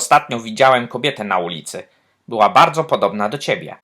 Ostatnio widziałem kobietę na ulicy. Była bardzo podobna do ciebie.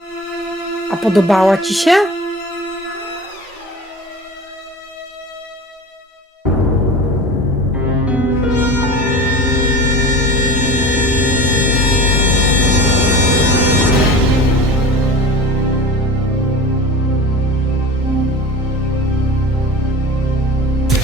A podobała ci się?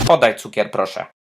Podaj cukier, proszę.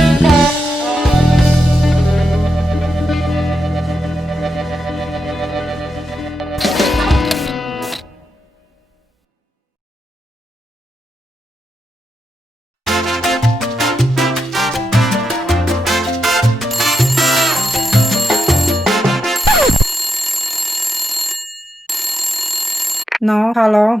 No, halo?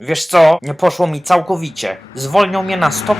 Wiesz co? Nie poszło mi całkowicie. Zwolnią mnie na 100%.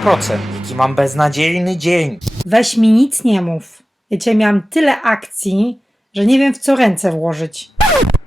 Jaki mam beznadziejny dzień. Weź mi nic nie mów. Ja cię miałam tyle akcji, że nie wiem w co ręce włożyć.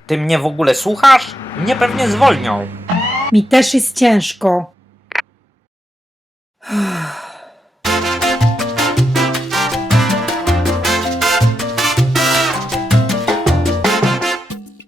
Ty mnie w ogóle słuchasz? Mnie pewnie zwolnią. Mi też jest ciężko.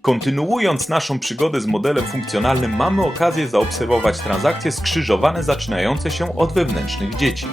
Kontynuując naszą przygodę z modelem funkcjonalnym, mamy okazję zaobserwować transakcje skrzyżowane zaczynające się od wewnętrznych dzieci.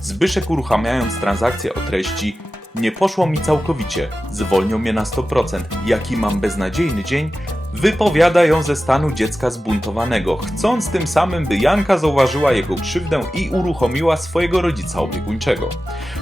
Zbyszek uruchamiając transakcję o treści nie poszło mi całkowicie, zwolnią mnie na 100%, jaki mam beznadziejny dzień, wypowiada ją ze stanu dziecka zbuntowanego, chcąc tym samym, by Janka zauważyła jego krzywdę i uruchomiła swojego rodzica opiekuńczego.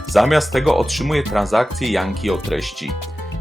Zamiast tego otrzymuje transakcję Janki o treści.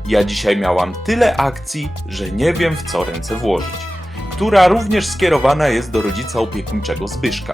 Ja dzisiaj miałam tyle akcji, że nie wiem w co ręce włożyć. Która również skierowana jest do rodzica opiekuńczego Zbyszka.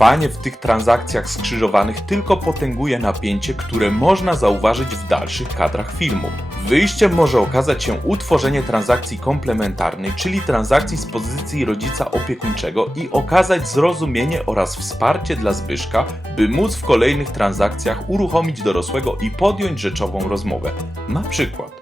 Trwanie w tych transakcjach skrzyżowanych tylko potęguje napięcie, które można zauważyć w dalszych kadrach filmu. Wyjściem może okazać się utworzenie transakcji komplementarnej, czyli transakcji z pozycji rodzica opiekuńczego i okazać zrozumienie oraz wsparcie dla Zbyszka, by móc w kolejnych transakcjach uruchomić dorosłego i podjąć rzeczową rozmowę. Na przykład.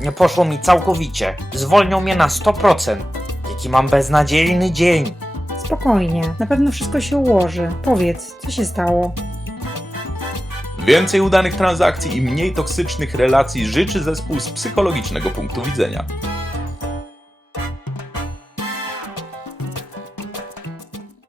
Nie poszło mi całkowicie. Zwolnią mnie na 100%. Jaki mam beznadziejny dzień. Spokojnie, na pewno wszystko się ułoży. Powiedz, co się stało? Więcej udanych transakcji i mniej toksycznych relacji życzy zespół z psychologicznego punktu widzenia.